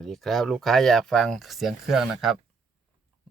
สวัสดีครับ ลูกค้าอยากฟังเสียงเครื่องนะครับ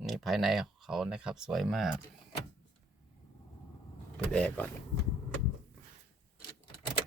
นี่ภายในเขานะครับสวยมากปิดแอร์ก่อน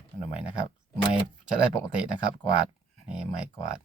มาดูใหม่นะครับ ไม่ใช้ได้ปกตินะครับ กวาดนี่ไม่กวาด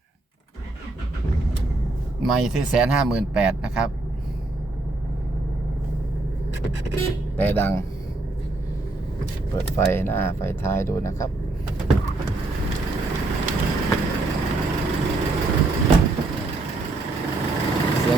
ไม่ที่แสนห้าหมื่นแปดนะครับ แต่ดัง เปิดไฟหน้าไฟท้ายดูนะครับ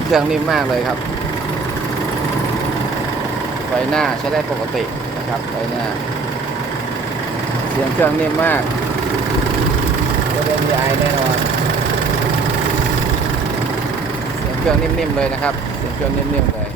เสียงเครื่องนิ่มมากเลยครับไฟหน้าใช้ได้ปกตินะครับไฟหน้า เสียงเครื่องนิ่มมากก็เล่นไอแน่นอน เสียงเครื่องนิ่มๆเลยนะครับ เสียงเครื่องนิ่มๆเลย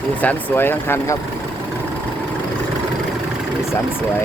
สีสันสวยทั้งคันครับสีสันสวย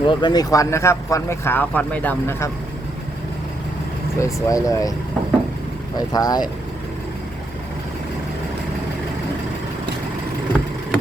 รถไม่มีควันนะครับ ควันไม่ขาว ควันไม่ดำนะครับ สวยๆเลย ไฟท้าย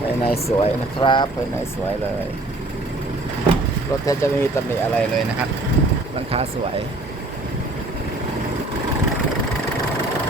ภายในสวยนะครับภายในสวยเลย รถแทบจะไม่มีตำหนิอะไรเลยนะครับลังคาสวย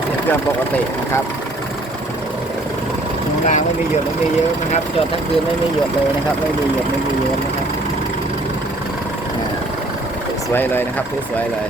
เสียงเครื่องปกตินะครับข้างล่าไม่มีหยดไม่มีเยอะนะครับ จอดทั้งคืนไม่มีหยดเลยนะครับ ไม่มีหยดไม่มีเยอะนะครับ สวยเลยนะครับสวยเลย